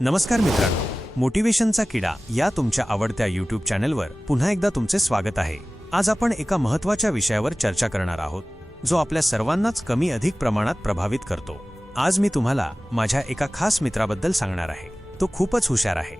नमस्कार मित्रांनो. मोटिवेशनचा किडा या तुमच्या आवडत्या युट्यूब चॅनलवर पुन्हा एकदा तुमचे स्वागत आहे. आज आपण एका महत्त्वाच्या विषयावर चर्चा करणार आहोत जो आपल्या सर्वांनाच कमी अधिक प्रमाणात प्रभावित करतो. आज मी तुम्हाला माझ्या एका खास मित्राबद्दल सांगणार आहे. तो खूपच हुशार आहे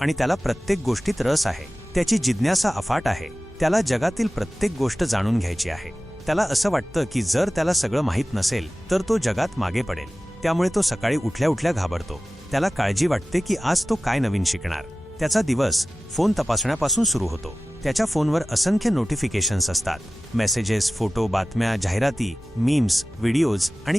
आणि त्याला प्रत्येक गोष्टीत रस आहे. त्याची जिज्ञासा अफाट आहे. त्याला जगातील प्रत्येक गोष्ट जाणून घ्यायची आहे. त्याला असं वाटतं की जर त्याला सगळं माहीत नसेल तर तो जगात मागे पडेल. त्यामुळे तो सकाळी उठल्या उठल्या घाबरतो. त्याला काळजी वाटते की आज तो काय नवीन शिकणार. त्याचा दिवस फोन तपासण्यापासून सुरू होतो. त्याच्या फोनवर असंख्य नोटिफिकेशन्स असतात. मेसेजेस फोटो बातम्या जाहिराती मीम्स व्हिडिओज आणि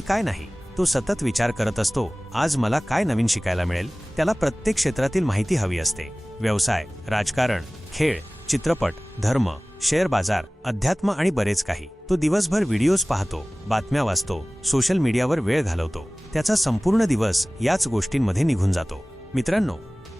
काय नाही. तो सतत विचार करत असतो आज मला काय नवीन शिकायला मिळेल? त्याला प्रत्येक क्षेत्रातील माहिती हवी असते. व्यवसाय राजकारण खेळ चित्रपट धर्म शेअर बाजार अध्यात्म आणि बरेच काही. तो दिवसभर व्हिडिओज पाहतो बातम्या वाचतो सोशल मीडियावर वेळ घालवतो. त्याचा संपूर्ण दिवस याच गोष्टींमध्ये निघून जातो. मित्रांनो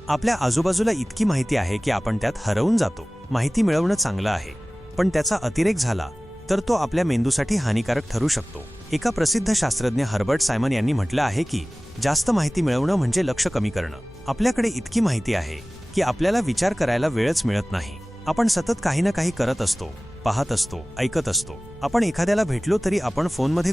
आपल्या आजूबाजूला इतकी माहिती आहे की आपण त्यात हरवून जातो. माहिती मिळवणं चांगलं आहे. पण त्याचा अतिरेक झाला तर तो आपल्या मेंदूसाठी हानिकारक ठरू शकतो. एका प्रसिद्ध शास्त्रज्ञ हर्बर्ट सायमन यांनी म्हटलं आहे की जास्त माहिती मिळवणं म्हणजे लक्ष कमी करणं. आपल्याकडे इतकी माहिती आहे की आपल्याला विचार करायला वेळच मिळत नाही. आपण सतत काही ना काही करत असतो पाहत असतो ऐकत असतो. आपण एखाद्याला भेटलो तरी आपण फोनमध्ये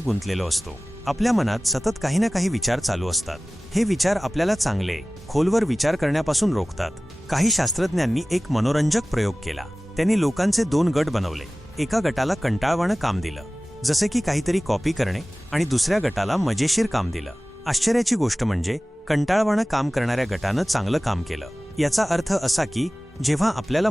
गुंतलेलो असतो. आपल्या मनात सतत काही ना काही विचार चालू असतात. हे विचार आपल्याला चांगले खोलवर विचार करण्यापासून रोखतात. काही शास्त्रज्ञांनी एक मनोरंजक प्रयोग केला. त्यांनी लोकांचे दोन गट बनवले. एका गटाला कंटाळवाणं काम दिलं. जसे की काहीतरी कॉपी करणे आणि दुसऱ्या गटाला मजेशीर काम दिलं. आश्चर्याची गोष्ट म्हणजे कंटाळवाणं काम करणाऱ्या गटानं चांगलं काम केलं. याचा अर्थ असा की जेव्हा आपल्याला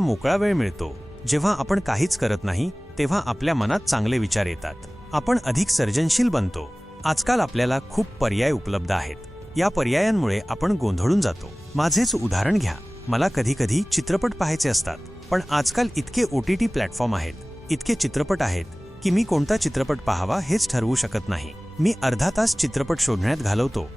मोकळा वेळ मिळतो जेव्हा आपण काहीच करत नाही तेव्हा आपल्या मनात चांगले विचार येतात. आपण अधिक सर्जनशील बनतो. आजकाल आपल्याला खूप पर्याय उपलब्ध आहेत. या पर्यायांमुळे आपण गोंधळून जातो. माझेच उदाहरण घ्या. मला कधीकधी चित्रपट पाहायचे असतात. पण आजकाल इतके ओ टी टी प्लॅटफॉर्म आहेत. इतके चित्रपट आहेत की मी कोणता चित्रपट पाहावा हेच ठरवू शकत नाही. मी अर्धा तास चित्रपट शोधण्यात घालवतो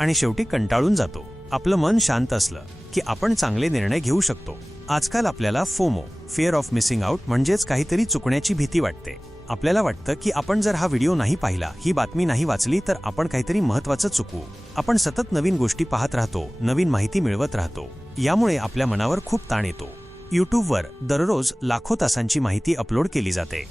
आणि शेवटी कंटाळून जातो. आपलं मन शांत असलं. की आपण चांगले निर्णय घेऊ शकतो. आजकाल आपल्याला FOMO fear of missing out म्हणजेच काहीतरी चुकण्याची भीती वाटते. आपल्याला वाटतं की आपण जर हा व्हिडिओ नाही पाहिला ही बातमी नाही वाचली तर आपण काहीतरी महत्वाचं चुकू आपण सतत नवीन गोष्टी पाहत राहतो नवीन माहिती मिळवत राहतो. यामुळे आपल्या मनावर खूप ताण येतो. यूट्यूबवर दररोज लाखो तासांची माहिती अपलोड केली जाते.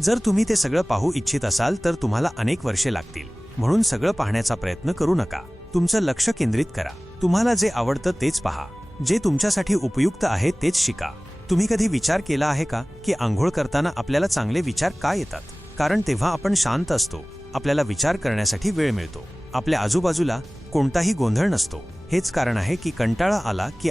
जर तुम्ही ते सगळं पाहू इच्छित असाल तर तुम्हाला अनेक वर्षे लागतील. म्हणून सगळं पाहण्याचा प्रयत्न करू नका. तुमचं लक्ष केंद्रित करा. तुम्हाला जे आवडतं तेच पहा. जे तुमच्यासाठी उपयुक्त आहे तेच शिका. तुम्ही कधी विचार केला आहे का की आंघोळ करताना आपल्याला चांगले विचार का येतात? कारण तेव्हा आपण शांत असतो. आपल्याला विचार करण्यासाठी वेळ मिळतो. आपल्या आजूबाजूला कोणताही गोंधळ नसतो. हेच कारण आहे की कंटाळा आला की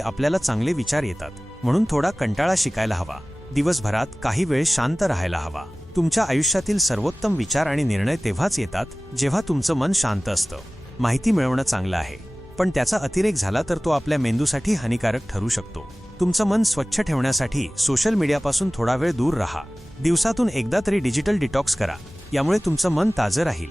आपल्याला चांगले विचार येतात. म्हणून थोडा कंटाळा शिकायला हवा. दिवसभरात काही वेळ शांत राहायला हवा. तुमच्या आयुष्यातील सर्वोत्तम विचार आणि निर्णय तेव्हाच येतात जेव्हा तुमचं मन शांत असतं. माहिती मिळवणं चांगलं आहे. पण त्याचा अतिरेक झाला तर तो आपल्या मेंदूसाठी हानिकारक ठरू शकतो. तुमचं मन स्वच्छ ठेवण्यासाठी सोशल मीडियापासून थोडा वेळ दूर राहा. दिवसातून एकदा तरी डिजिटल डिटॉक्स करा. यामुळे तुमचं मन ताजं राहील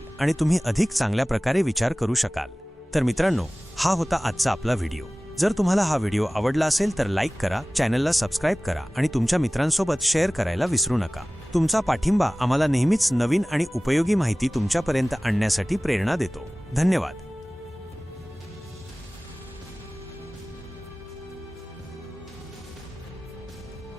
आणि तुम्ही अधिक चांगल्या प्रकारे विचार करू शकाल. तर मित्रांनो हा होता आजचा आपला व्हिडिओ. जर तुम्हाला हा व्हिडिओ आवडला असेल तर लाईक करा चॅनलला सबस्क्राईब करा आणि तुमच्या मित्रांसोबत शेअर करायला विसरू नका. तुमचा पाठिंबा आम्हाला नेहमीच नवीन आणि उपयोगी माहिती तुमच्यापर्यंत आणण्यासाठी प्रेरणा देतो. धन्यवाद.